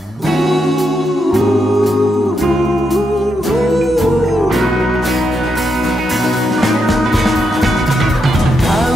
「青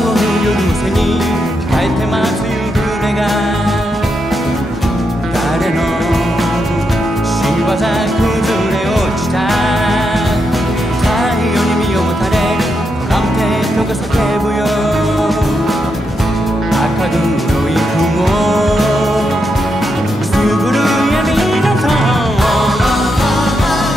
の夜の背に帰えてますよ」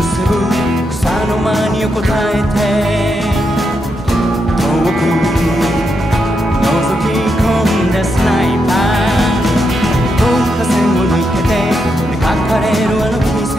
草の間に横たえて遠く覗き込んだスナイパー文化線を抜けて描かれるあの奇跡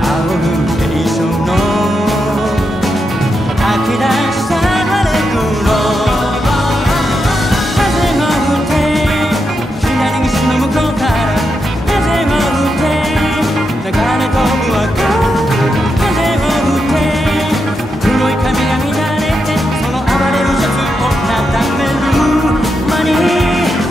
青い定称の叩き出し